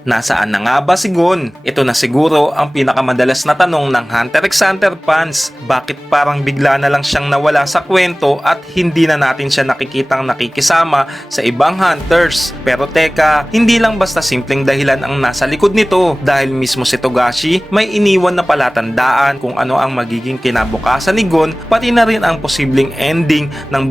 Nasaan na nga ba si Gon? Ito na siguro ang pinakamadalas na tanong ng Hunter x Hunter fans. Bakit parang bigla na lang siyang nawala sa kwento at hindi na natin siya nakikitang nakikisama sa ibang hunters? Pero teka, hindi lang basta simpleng dahilan ang nasa likod nito dahil mismo si Togashi may iniwan na palatandaan kung ano ang magiging kinabukasan ni Gon pati na rin ang posibleng ending ng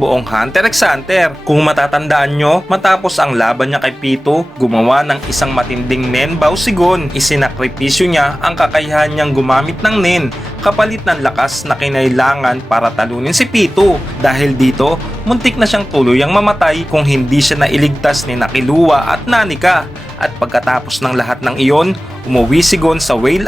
buong Hunter x Hunter. Kung matatandaan nyo, matapos ang laban niya kay Pito, gumawa ng isang matinding Nenbao si Gon. Isinakripisyo niya ang kakayahan niyang gumamit ng Nen kapalit ng lakas na kinailangan para talunin si Pito. Dahil dito, muntik na siyang tuluyang mamatay kung hindi siya nailigtas ni Nakiluwa at Nanika. At pagkatapos ng lahat ng iyon, umuwi si Gon sa Whale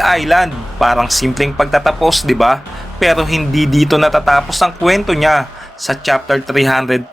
Island. Parang simpleng pagtatapos, di ba? Pero hindi dito natatapos ang kwento niya. Sa chapter 344,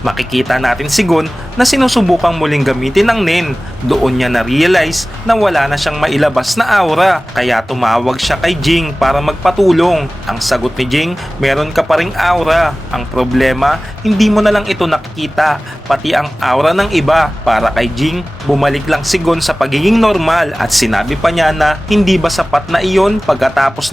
makikita natin si Gon na sinusubukang muling gamitin ng Nen. Doon niya na-realize na wala na siyang mailabas na aura, kaya tumawag siya kay Jing para magpatulong. Ang sagot ni Jing, meron ka pa ring aura. Ang problema, hindi mo na lang ito nakikita, pati ang aura ng iba. Para kay Jing, bumalik lang si Gon sa pagiging normal at sinabi pa niya na hindi ba sapat na iyon pagkatapos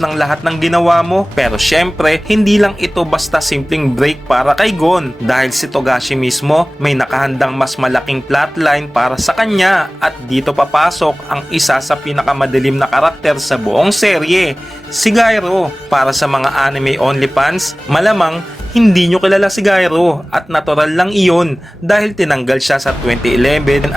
ng lahat ng ginawa mo? Pero syempre, hindi lang ito basta simpleng break para kay Gon. Dahil si Togashi mismo may nakahandang mas malaking plotline para sa kanya. At dito papasok ang isa sa pinakamadilim na karakter sa buong serye, si Gyro. Para sa mga anime only fans, malamang hindi nyo kilala si Gyro at natural lang iyon dahil tinanggal siya sa 2011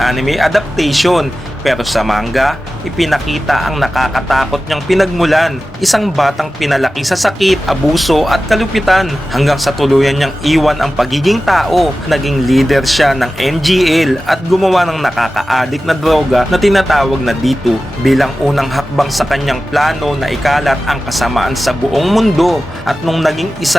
anime adaptation pero sa manga, ipinakita ang nakakatakot niyang pinagmulan, isang batang pinalaki sa sakit, abuso at kalupitan hanggang sa tuluyan niyang iwan ang pagiging tao. Naging leader siya ng NGL at gumawa ng nakakaadik na droga na tinatawag na D2 bilang unang hakbang sa kanyang plano na ikalat ang kasamaan sa buong mundo. At nung naging isa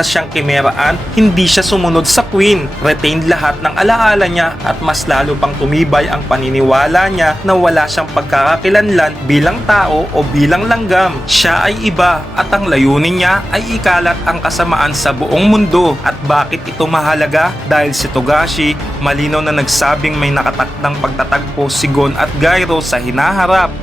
siyang kimeraan, hindi siya sumunod sa Queen. Retained lahat ng alaala niya at mas lalo pang tumibay ang paniniwala niya na wala siyang pagkakakilanlan bilang tao o bilang langgam. Siya ay iba at ang layunin niya ay ikalat ang kasamaan sa buong mundo. At bakit ito mahalaga? Dahil si Togashi malinaw na nagsabing may nakatakdang pagtatagpo si Gon at Gyro sa hinaharap.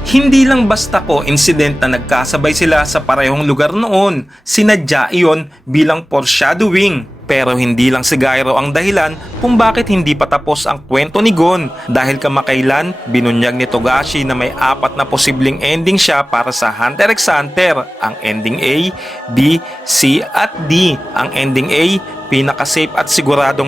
Hindi lang basta ko incident na nagkasabay sila sa parehong lugar noon. Sinadya iyon bilang foreshadowing. Pero hindi lang si Gyro ang dahilan kung bakit hindi pa tapos ang kwento ni Gon dahil kamakailan binunyag ni Togashi na may apat na posibleng ending siya para sa Hunter x Hunter. Ang ending A, B, C at D. Ang ending A, pinaka-safe at siguradong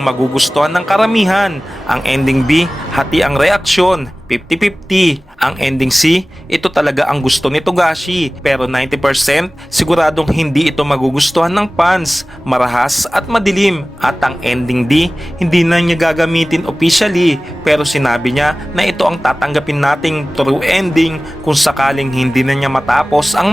magugustuhan ng karamihan. Ang ending B, hati ang reaksyon, 50-50. Ang ending C, ito talaga ang gusto ni Togashi. Pero 90% siguradong hindi ito magugustuhan ng fans. Marahas at madilim. At ang ending D, hindi na niya gagamitin officially. Pero sinabi niya na ito ang tatanggapin nating true ending kung sakaling hindi na niya matapos ang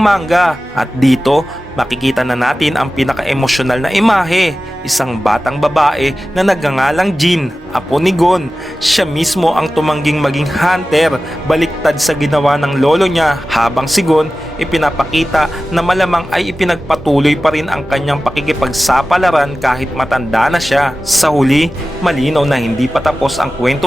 manga. At dito, makikita na natin ang pinaka-emosyonal na imahe. Isang batang babae na nagngangalang Jin, apo ni Gon. Siya mismo ang tumangging maging hunter, baliktad sa ginawa ng lolo niya habang si Gon ipinapakita na malamang ay ipinagpatuloy pa rin ang kanyang pakikipagsapalaran kahit matanda na siya. Sa huli, malinaw na hindi pa tapos ang kwento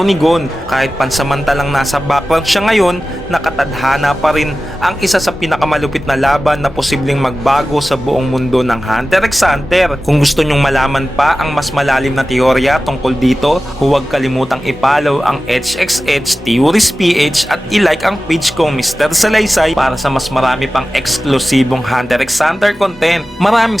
ni Gon. Kahit pansamantalang nasa background siya ngayon, nakatadhana pa rin ang isa sa pinakamalupit na laban na posibleng magbago sa buong mundo ng Hunter x Hunter. Kung gusto nyong malaman pa ang mas malalim na teorya tungkol dito, huwag kalimutang i-follow ang HXH Theories PH at i-like ang page kong Mr. Salaysay para sa mas marami pang eksklusibong Hunter x Hunter content. Maraming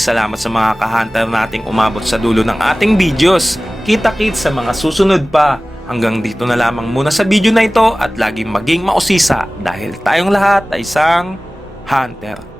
salamat sa mga ka-hunter nating umabot sa dulo ng ating videos. Kita-kits sa mga susunod pa. Hanggang dito na lamang muna sa video na ito at laging maging mausisa dahil tayong lahat ay isang Hunter.